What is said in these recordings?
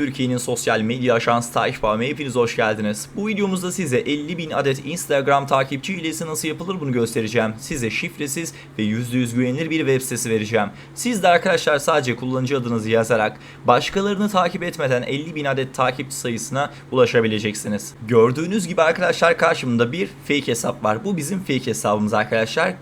Türkiye'nin sosyal medya ajansı takip ağına hepiniz hoş geldiniz. Bu videomuzda size 50 bin adet Instagram takipçi hilesi nasıl yapılır bunu göstereceğim. Size şifresiz ve %100 güvenilir bir web sitesi vereceğim. Siz de arkadaşlar sadece kullanıcı adınızı yazarak başkalarını takip etmeden 50 bin adet takipçi sayısına ulaşabileceksiniz. Gördüğünüz gibi arkadaşlar karşımda bir fake hesap var. Bu bizim fake hesabımız arkadaşlar.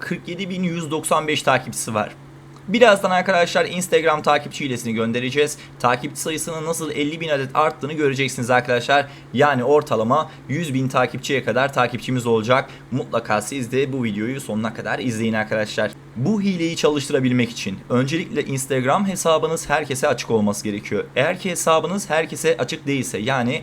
47.195 takipçisi var. Birazdan arkadaşlar Instagram takipçi hilesini göndereceğiz. Takipçi sayısının nasıl 50 bin adet arttığını göreceksiniz arkadaşlar. Yani ortalama 100 bin takipçiye kadar takipçimiz olacak. Mutlaka siz de bu videoyu sonuna kadar izleyin arkadaşlar. Bu hileyi çalıştırabilmek için öncelikle Instagram hesabınız herkese açık olması gerekiyor. Eğer ki hesabınız herkese açık değilse yani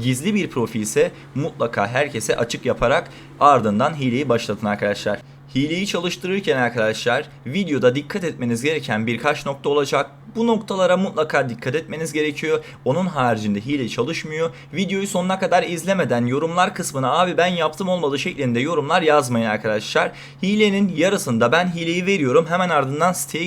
gizli bir profilse mutlaka herkese açık yaparak ardından hileyi başlatın arkadaşlar. Hileyi çalıştırırken arkadaşlar videoda dikkat etmeniz gereken birkaç nokta olacak. Bu noktalara mutlaka dikkat etmeniz gerekiyor. Onun haricinde hile çalışmıyor. Videoyu sonuna kadar izlemeden yorumlar kısmına abi ben yaptım olmadı şeklinde yorumlar yazmayın arkadaşlar. Hilenin yarısında ben hileyi veriyorum. Hemen ardından siteye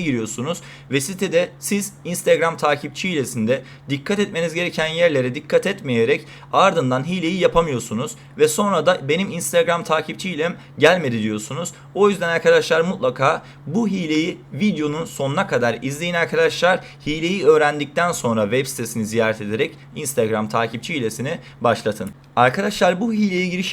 giriyorsunuz ve sitede siz Instagram takipçi hilesinde dikkat etmeniz gereken yerlere dikkat etmeyerek ardından hileyi yapamıyorsunuz ve sonra da benim Instagram takipçi hilem gelmedi diyorsunuz. O yüzden arkadaşlar mutlaka bu hileyi videonun sonuna kadar izleyin arkadaşlar. Hileyi öğrendikten sonra web sitesini ziyaret ederek Instagram takipçi hilesini başlatın. Arkadaşlar bu hileye giriş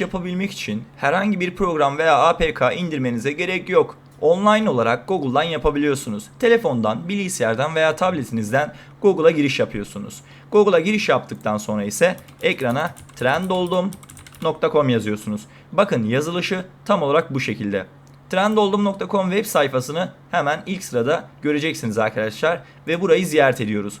yapabilmek için herhangi bir program veya APK indirmenize gerek yok. Online olarak Google'dan yapabiliyorsunuz. Telefondan, bilgisayardan veya tabletinizden Google'a giriş yapıyorsunuz. Google'a giriş yaptıktan sonra ise ekrana trendoldum.com yazıyorsunuz. Bakın yazılışı tam olarak bu şekilde. Trendoldum.com web sayfasını hemen ilk sırada göreceksiniz arkadaşlar ve burayı ziyaret ediyoruz.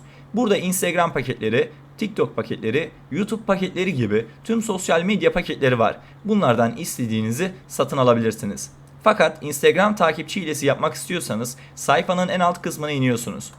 Burada Instagram paketleri, TikTok paketleri, YouTube paketleri gibi tüm sosyal medya paketleri var. Bunlardan istediğinizi satın alabilirsiniz. Fakat Instagram takipçi hilesi yapmak istiyorsanız sayfanın en alt kısmına iniyorsunuz.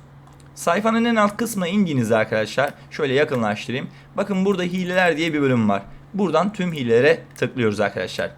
Sayfanın en alt kısmına indiğinizde arkadaşlar şöyle yakınlaştırayım. Bakın burada hileler diye bir bölüm var. Buradan tüm hilelere tıklıyoruz arkadaşlar.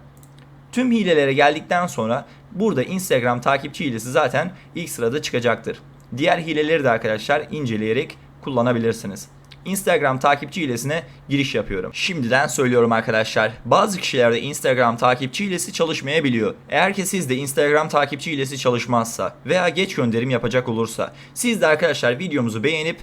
Tüm hilelere geldikten sonra burada Instagram takipçi hilesi zaten ilk sırada çıkacaktır. Diğer hileleri de arkadaşlar inceleyerek kullanabilirsiniz. Instagram takipçi hilesine giriş yapıyorum. Şimdiden söylüyorum arkadaşlar. Bazı kişilerde Instagram takipçi hilesi çalışmayabiliyor. Eğer ki sizde Instagram takipçi hilesi çalışmazsa veya geç gönderim yapacak olursa siz de arkadaşlar videomuzu beğenip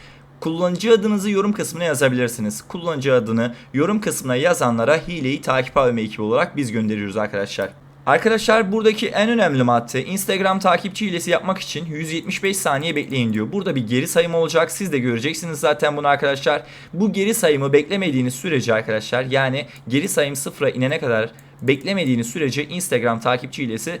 Kullanıcı adınızı yorum kısmına yazabilirsiniz. Kullanıcı adını yorum kısmına yazanlara hileyi takip alma ekibi olarak biz gönderiyoruz arkadaşlar. Arkadaşlar buradaki en önemli madde Instagram takipçi hilesi yapmak için 175 saniye bekleyin diyor. Burada bir geri sayım olacak. Siz de göreceksiniz zaten bunu arkadaşlar. Bu geri sayımı beklemediğiniz sürece arkadaşlar yani geri sayım sıfıra inene kadar beklemediğiniz sürece Instagram takipçi hilesi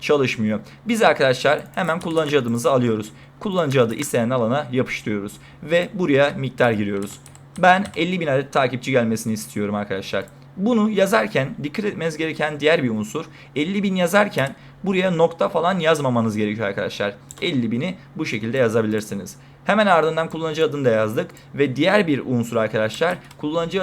çalışmıyor. Biz arkadaşlar hemen kullanıcı adımızı alıyoruz. Kullanıcı adı istenen alana yapıştırıyoruz. Ve buraya miktar giriyoruz. Ben 50 bin adet takipçi gelmesini istiyorum arkadaşlar. Bunu yazarken dikkat etmeniz gereken diğer bir unsur 50 bin yazarken buraya nokta falan yazmamanız gerekiyor arkadaşlar. 50 bini bu şekilde yazabilirsiniz. Hemen ardından kullanıcı adını da yazdık ve diğer bir unsur arkadaşlar kullanıcı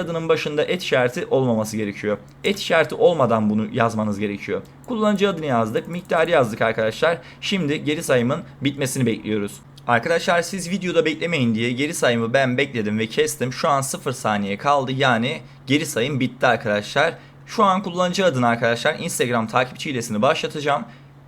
adının başında et işareti olmaması gerekiyor. Et işareti olmadan bunu yazmanız gerekiyor. Kullanıcı adını yazdık, miktarı yazdık arkadaşlar. Şimdi geri sayımın bitmesini bekliyoruz. Arkadaşlar siz videoda beklemeyin diye geri sayımı ben bekledim ve kestim. Şu an 0 saniye kaldı yani geri sayım bitti arkadaşlar. Şu an kullanıcı adını arkadaşlar Instagram takipçi hilesini başlatacağım.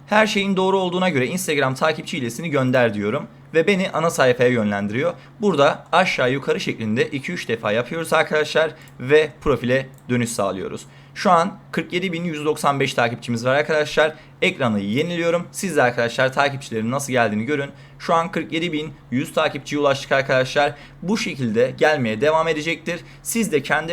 Her şeyin doğru olduğuna göre Instagram takipçi hilesini gönder diyorum ve beni ana sayfaya yönlendiriyor. Burada aşağı yukarı şeklinde 2-3 defa yapıyoruz arkadaşlar ve profile dönüş sağlıyoruz. Şu an 47.195 takipçimiz var arkadaşlar. Ekranı yeniliyorum. Siz de arkadaşlar takipçilerin nasıl geldiğini görün. Şu an 47.100 takipçiye ulaştık arkadaşlar. Bu şekilde gelmeye devam edecektir. Siz de kendi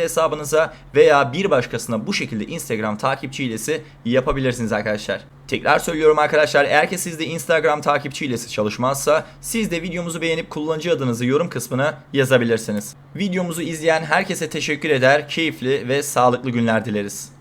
hesabınıza veya bir başkasına bu şekilde Instagram takipçi hilesi yapabilirsiniz arkadaşlar. Tekrar söylüyorum arkadaşlar eğer ki sizde Instagram takipçi hilesi çalışmazsa siz de videomuzu beğenip kullanıcı adınızı yorum kısmına yazabilirsiniz. Videomuzu izleyen herkese teşekkür eder, keyifli ve sağlıklı günler dileriz.